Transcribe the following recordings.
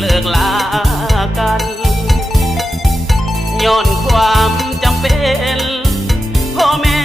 เลิกลากันย้อนความจำเป็นพ่อแม่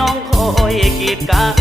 น้องคอยกีดกัน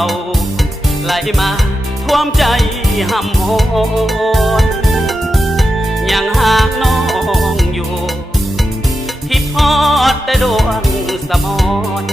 าไหลมาท่วมใจห่ำหอนยังหากน้องอยู่ที่ทอดแต่ดวงสมอน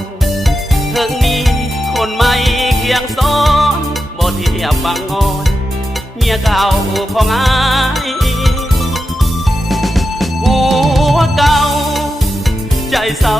ถึงมีคนใหม่เคียงซ้อนบ่เทียบบังงอนเมียเก่าของอายหัวเก่าใจเศร้า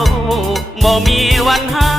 บ่มีวันหา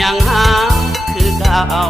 ยังหาคือเก่า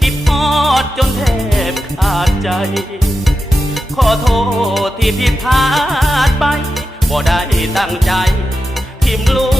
คิดพอดจนแทบขาดใจ ขอโทษที่ผิดพลาดไปบ่ได้ตั้งใจทิมลู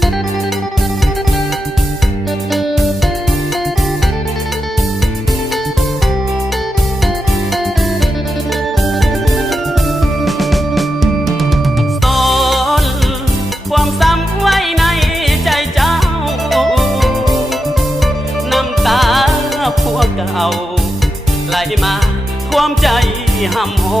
ห่ำหอ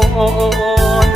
น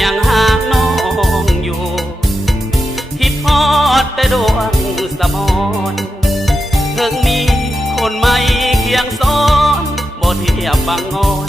ยังหากน้องอยู่คิดทอดแต่ดวงสมอนถึงมีคนใหม่เคียงซ้อนบ่เทียบบังงอน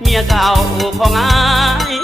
เมียเก่าของอาย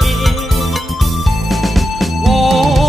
หั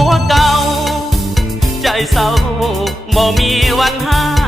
วเก่าใจเศร้าบ่มีวันหาย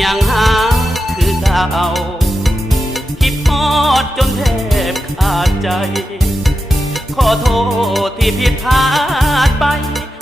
ยังหาคือเก่าคิดทอดจนแทบขาดใจ ขอโทษที่ผิดพลาดไป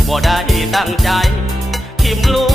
บ่ได้ตั้งใจทิมลู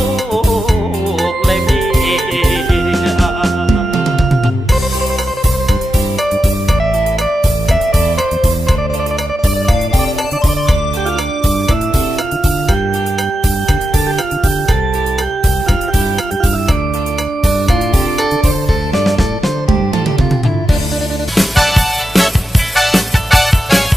กเลยเมีย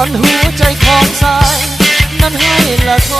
อนหัวใจของสาย นั้นให้ละโท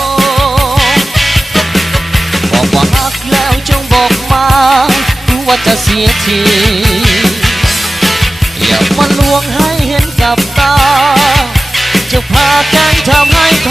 บอกว่าฮักแล้วจงบอกมารู้ว่าจะเสียทีอย่ามาลวงให้เห็นกับตา จะพากันทำให้ท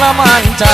รมานใจ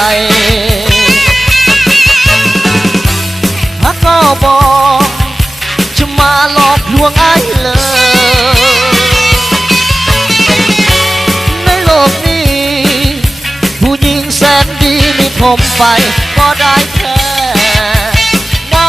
มไฟก็ได้แค่บ่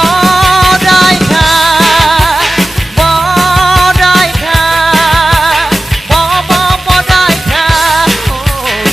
ได้ค่บ่ได้ค่บ่บ่บ่ได้ค่โอ้ย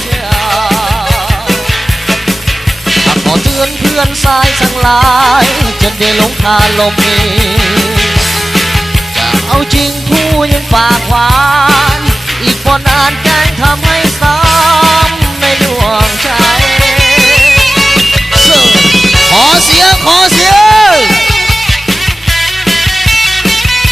ถ้าขอเตือนเพื่อนสายสังลาจะได้หลงคางลมเองจะเอาจริงผู้ยังฝากหวาน อีกพอนานแกงทำให้สา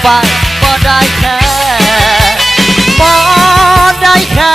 มีทมไปก็ได้แค่บอได้แค่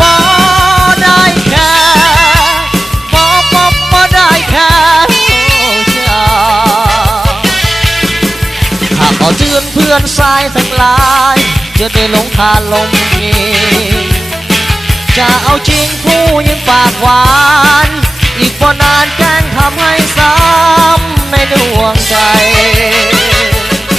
บอได้แค่บอบอบอได้แค่โอ้จ้าหากขอเตือนเพื่อนสายทั้งหลายจะได้หลงคาลมนี้จะเอาจริงผู้ยังปากหวาน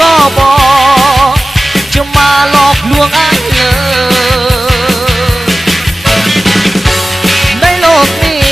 ก็บอกจะมาหลอกลวงอ้เลย ในโลกนี้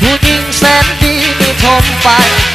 ผู้หญิงแสนดีมีทมไป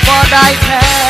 ก็ได้แค่